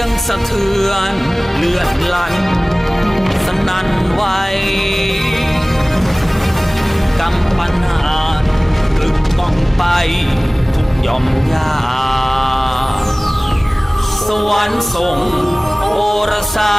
ยงสะเทือนเลือดลันสนั่นไหวกำปันหาลึกต้องไปทุกย่อมยาสวรรค์ส่งโอรสา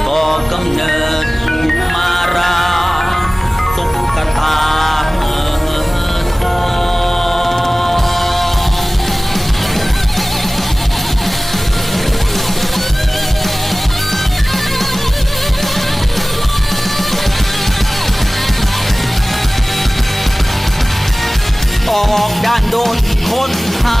ออกด้านโดนค้นหา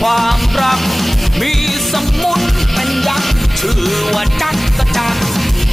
ความรัก มีสมุนเป็นยักษ์ชื่อว่าจักรจันทร์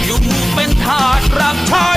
อยู่เป็นทาสรับใช้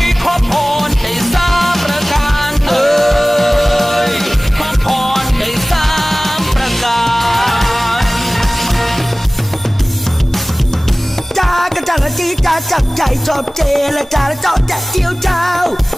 จากระจันละจีจ้าจับใจชอบเจละจาละเจ้าแจกเจียวเจ้า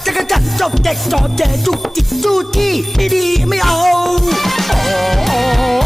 จักรจันจบเด็กจอบแจจุกจิกจู้จี้ไม่ดีไม่เอา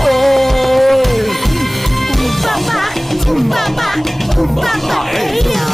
โอ้ย Papa, papa, papa, yo.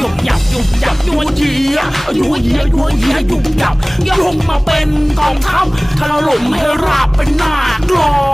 ยุบยับยุบยับยัวเยียยัวเยียยัวเยียยุบยับยุบมาเป็นกองทัพถ้าเราหลุมให้ราบเป็นหน้ากลอง